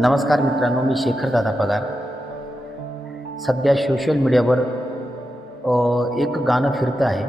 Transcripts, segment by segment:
नमस्कार मित्रांनो मी शेखर दादा पगार. सध्या सोशल मीडियावर एक गाणं फिरतं आहे.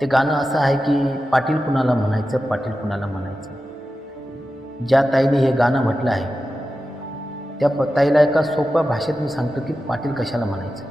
ते गाणं असं आहे की पाटील कुणाला म्हणायचं पाटील कुणाला म्हणायचं. ज्या ताईने हे गाणं म्हटलं आहे त्या प ताईला एका सोप्या भाषेत मी सांगतो की पाटील कशाला म्हणायचं?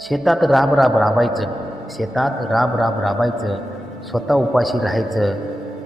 शेतात राब राब राबायचं. शेतात राब राब राबायचं. स्वतः उपाशी राहायचं.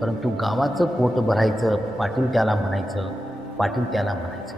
परंतु गावाचं पोट भरायचं पाटील त्याला म्हणायचं पाटील त्याला म्हणायचं.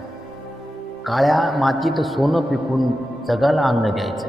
काळ्या मातीत सोनं पिकून जगाला अन्न द्यायचं.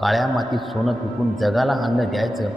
काळ्या मातीत सोनं पिकून जगाला अन्न द्यायचं.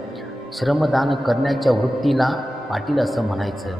श्रमदान करण्याच्या वृत्तीला पाटील असं म्हणायचं.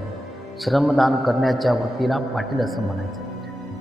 श्रमदान करण्याच्या वृत्तीला पाटील असं म्हणायचं.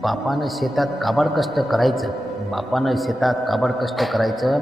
बापानं शेतात काबाड कष्ट करायचं. बापानं शेतात काबाड कष्ट करायचं.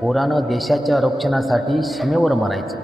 पोरानं देशाच्या रक्षणासाठी सीमेवर मरायचं.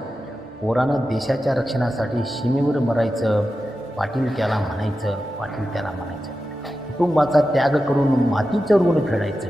पोरानं देशाच्या रक्षणासाठी सीमेवर मरायचं पाटील त्याला म्हणायचं पाटील त्याला म्हणायचं. कुटुंबाचा त्याग करून मातीचं ऋण फेडायचं.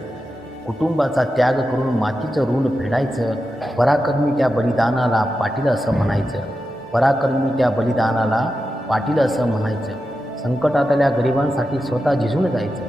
कुटुंबाचा त्याग करून मातीचं ऋण फेडायचं. पराक्रमी त्या बलिदानाला पाटील असं म्हणायचं. पराक्रमी त्या बलिदानाला पाटील असं म्हणायचं. संकटात आल्या गरिबांसाठी स्वतः झिजून जायचं.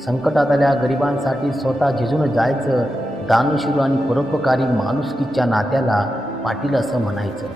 संकटात आल्या गरिबांसाठी स्वतः झिजून जायचं. दानशूर आणि परोपकारी माणुसकीच्या नात्याला पाटील असं म्हणायचं.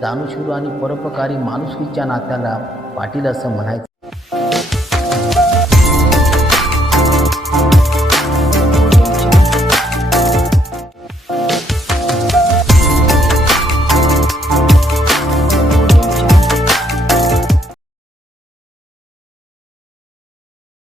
दानशूर आणि परोपकारी माणुसकीच्या नात्याला पाटील असं म्हणायचं.